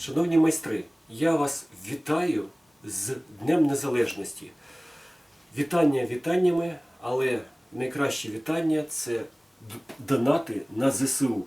Шановні майстри, я вас вітаю з Днем Незалежності. Вітання вітаннями, але найкраще вітання це донати на ЗСУ.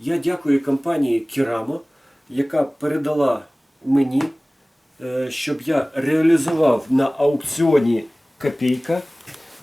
Я дякую компанії Кірамо, яка передала мені, е, щоб я реалізував на аукціоні копійка.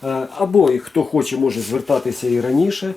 Е, Або і хто хоче, може звертатися і раніше.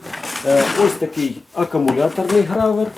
Е, Ось такий акумуляторний гравер.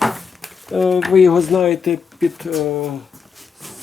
Е, Ви його знаєте під, е,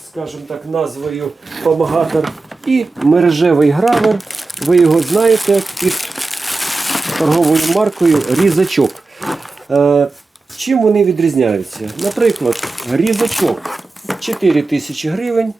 скажімо так, назвою Помагатор. І мережевий гравер. Ви його знаєте під торговою маркою Різачок. Е, Чим вони відрізняються? Наприклад, різачок 4 тисячі гривень.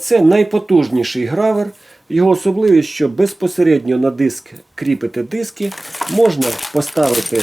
Це найпотужніший гравер. Його особливість, що безпосередньо на диск кріпити диски, можна поставити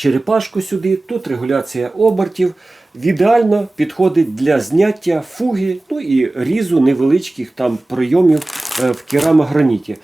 черепашку сюди, тут регуляція обертів. Ідеально підходить для зняття фуги, ну і різу невеличких там прийомів е, в керамограніті.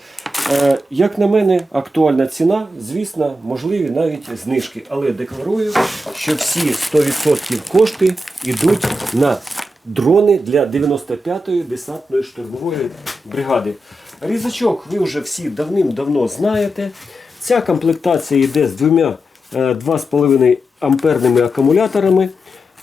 Е, Як на мене, актуальна ціна, звісно, можливі навіть знижки. Але декларую, що всі 100% кошти йдуть на дрони для 95-ї десантної штурмової бригади. Різачок ви вже всі давним-давно знаєте. Ця комплектація йде з двома 2,5 амперними акумуляторами.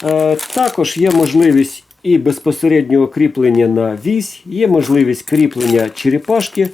Е, Також є можливість і безпосереднього кріплення на вісь, є можливість кріплення черепашки.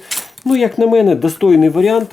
Ну, як на мене, достойний варіант.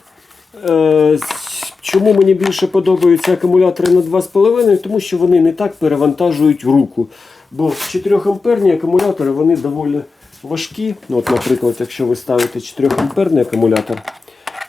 Е, Чому мені більше подобаються акумулятори на 2,5? Тому що вони не так перевантажують руку. Бо 4 амперні акумулятори вони доволі важкі. Ну, от, наприклад, якщо ви ставите 4 амперний акумулятор,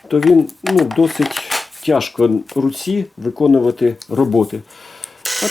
то він ну, досить тяжко руці виконувати роботи. А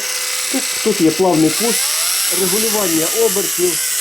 тут, тут є плавний пуск, регулювання обертів.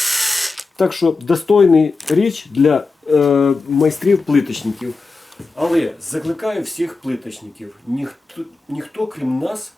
Так що достойний річ для е, майстрів плиточників. Але закликаю всіх плиточників. Ніхто, ніхто крім нас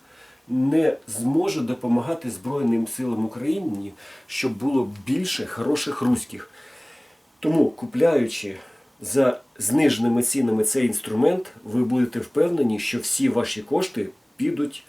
не зможе допомагати Збройним силам України, щоб було більше хороших руських. Тому, купляючи за зниженими цінами цей інструмент, ви будете впевнені, що всі ваші кошти підуть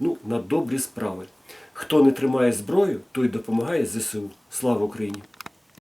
ну, на добрі справи. Хто не тримає зброю, той допомагає ЗСУ. Слава Україні!